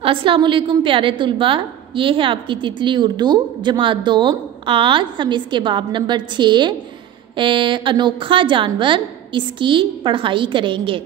अस्सलाम वालेकुम प्यारे तुलबा, ये है आपकी तितली उर्दू, जमात दोम। आज हम इसके बाब नंबर छः अनोखा जानवर, इसकी पढ़ाई करेंगे।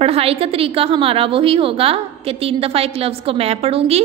पढ़ाई का तरीका हमारा वही होगा कि तीन दफ़ा एक लफ्ज़ को मैं पढ़ूँगी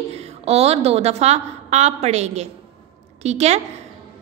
और दो दफ़ा आप पढ़ेंगे। ठीक है?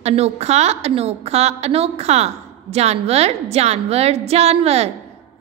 अनोखा अनोखा अनोखा। जानवर जानवर जानवर।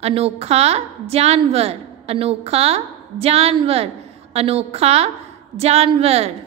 अनोखा जानवर। अनोखा जानवर, अनोखा जानवर।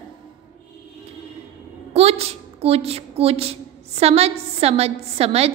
कुछ कुछ कुछ समझ समझ समझ,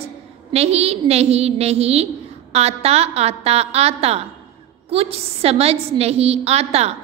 नहीं नहीं नहीं, आता आता आता। कुछ समझ, नहीं, आता।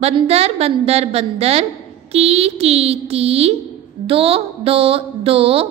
बंदर बंदर बंदर, की की की, दो दो दो,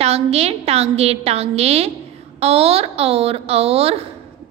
टांगे टांगे टांगे, और और और,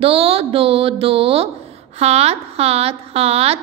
दो दो दो हाथ हाथ हाथ,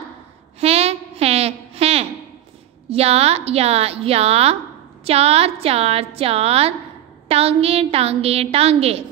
हैं हैं हैं। या या या, चार चार चार, टांगे टांगे टांगे।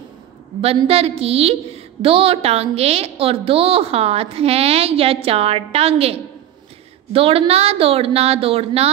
बंदर की दो टांगे और दो हाथ हैं या चार टांगे। दौड़ना दौड़ना दौड़ना,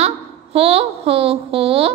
हो हो हो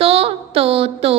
तो तो तो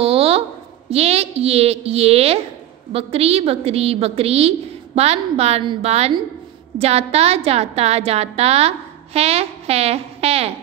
ये ये ये, बकरी बकरी बकरी, बन बन बन जाता जाता जाता है है है।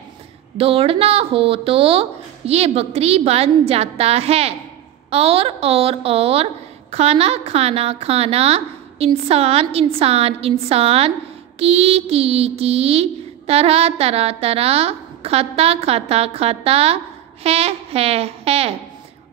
दौड़ना हो तो ये बकरी बन जाता है। और और और खाना खाना खाना इंसान इंसान इंसान की की की तरह तरह तरह खाता खाता खाता है है है।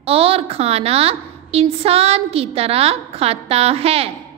और खाना इंसान की तरह खाता है।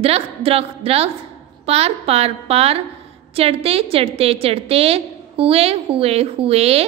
दरख्त दरख्त दरख्त, पार पार पार, चढ़ते चढ़ते चढ़ते, हुए हुए हुए,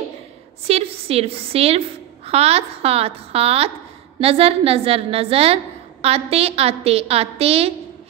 सिर्फ़ सिर्फ़ सिर्फ़, हाथ हाथ हाथ, नज़र नज़र नज़र, आते आते आते,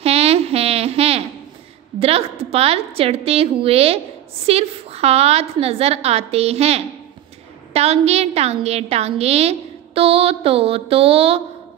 हैं हैं हैं। दरख्त पर चढ़ते हुए सिर्फ़ हाथ, नज़र, आते हैं। टांगे टांगे टांगे तो तो तो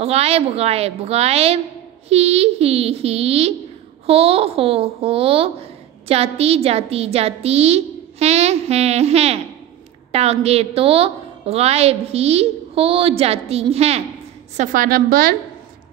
गायब गायब गायब। ही ही ही, हो हो हो, जाती जाती जाती, हैं हैं हैं। टांगे तो गायब ही हो जाती हैं। सफ़ा नंबर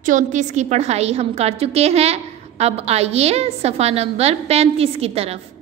चौंतीस की पढ़ाई हम कर चुके हैं। अब आइए सफ़ा नंबर पैंतीस की तरफ़।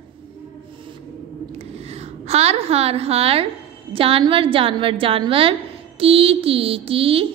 हर हर हर, जानवर जानवर जानवर, की की की,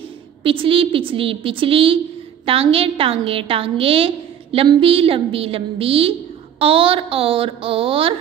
पिछली पिछली पिछली टांगे टांगे टांगे, लंबी लंबी लंबी, और और और,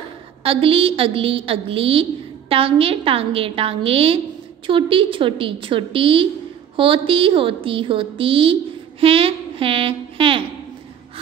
अगली अगली अगली, टांगे टांगे टांगे, छोटी छोटी छोटी, होती होती होती, हैं हैं हैं।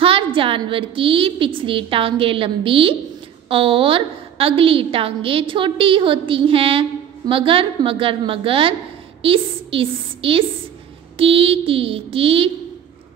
हर जानवर की पिछली टांगे लंबी और अगली टांगे छोटी होती हैं। मगर मगर मगर, इस इस इस, की की की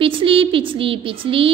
पिछली पिछली पिछली,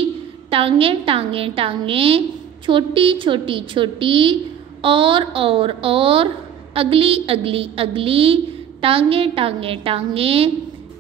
टांगे टांगे टांगे, छोटी छोटी छोटी, और और और, अगली अगली अगली, टांगे टांगे टांगे,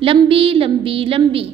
लंबी लंबी लंबी,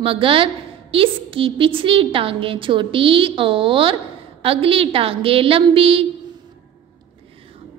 मगर इसकी पिछली टांगे छोटी और अगली टांगे लंबी,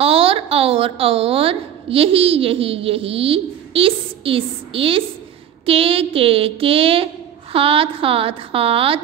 और और और, यही यही यही, इस इस इस, के के के हाथ हाथ हाथ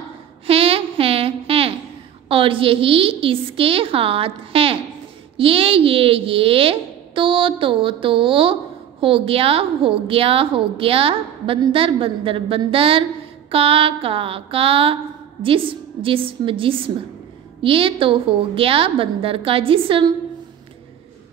हैं हैं हैं और यही इसके हाथ हैं। ये ये ये तो तो तो हो गया हो गया हो गया, बंदर बंदर बंदर, का का का, जिस्म जिस्म जिस्म। ये तो हो गया बंदर का जिस्म।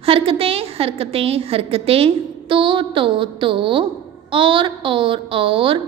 हरकतें हरकतें हरकतें तो तो तो और और और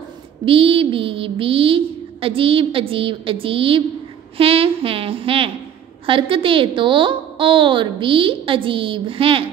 बी बी बी, अजीब अजीब अजीब, हैं हैं हैं। हरकतें तो और भी अजीब हैं।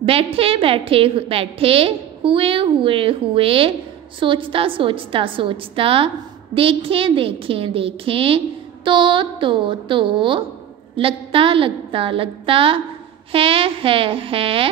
बैठे बैठे बैठे, हुए हुए हुए, सोचता सोचता सोचता, देखें देखें देखें तो तो तो लगता लगता लगता, है है है,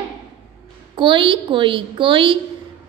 कोई कोई कोई,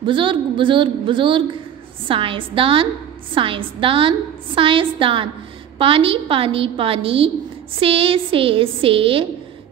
बुज़ुर्ग बुज़ुर्ग बुज़ुर्ग साइंसदान साइंसदान साइंसदान पानी पानी पानी, से से से,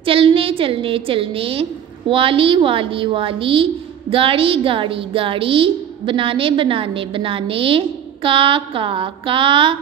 चलने चलने चलने, वाली वाली वाली, गाड़ी गाड़ी गाड़ी, बनाने बनाने बनाने, का का का,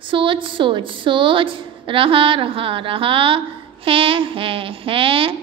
सोच सोच सोच, रहा रहा रहा, है है है,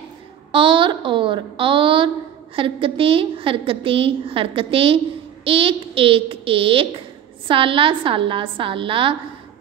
और और और, हरकतें हरकतें हरकतें एक एक एक, साला साला साला,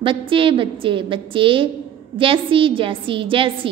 बच्चे बच्चे बच्चे, जैसी जैसी जैसी।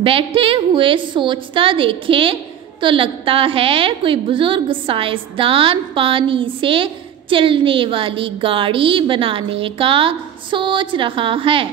बैठे हुए सोचता देखें तो लगता है कोई बुज़ुर्ग साइंसदान पानी से चलने वाली गाड़ी बनाने का सोच रहा है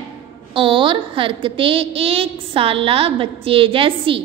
और हरकतें एक साला बच्चे जैसी।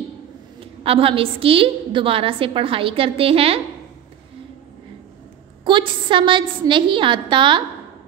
अब हम इसकी दोबारा से पढ़ाई करते हैं। कुछ समझ नहीं आता,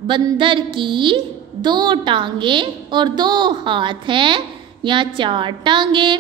बंदर की दो टांगे और दो हाथ हैं या चार टांगे।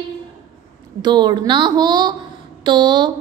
दौड़ना हो तो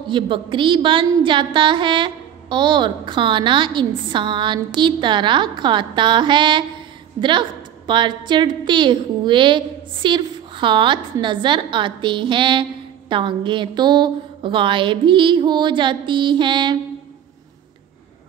ये बकरी बन जाता है और खाना इंसान की तरह खाता है। दरख्त पर चढ़ते हुए सिर्फ़ हाथ नज़र आते हैं। टांगें तो गायब ही हो जाती हैं।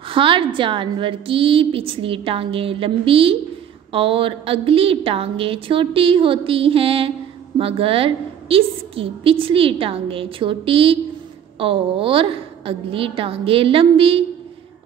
हर जानवर की पिछली टांगें लंबी और अगली टांगें छोटी होती हैं, मगर इसकी पिछली टांगें छोटी और अगली टांगें लंबी,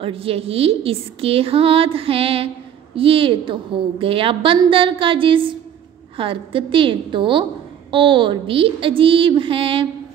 और यही इसके हाथ हैं। ये तो हो गया बंदर का जिस्म। हरकतें तो और भी अजीब हैं।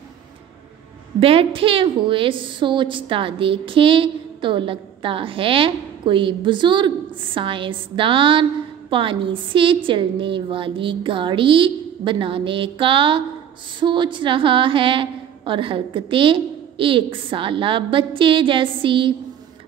बैठे हुए सोचता देखें तो लगता है कोई बुज़ुर्ग साइंसदान पानी से चलने वाली गाड़ी बनाने का सोच रहा है और हरकतें एक साल बच्चे जैसी।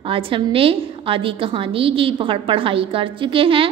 आज हमने आदि कहानी की पढ़ाई कर चुके हैं।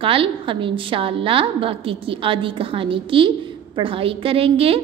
कल हम इंशाल्लाह बाकी की आदि कहानी की पढ़ाई करेंगे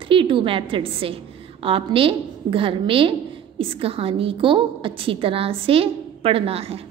थ्री टू मेथड से। आपने घर में इस कहानी को अच्छी तरह से पढ़ना है।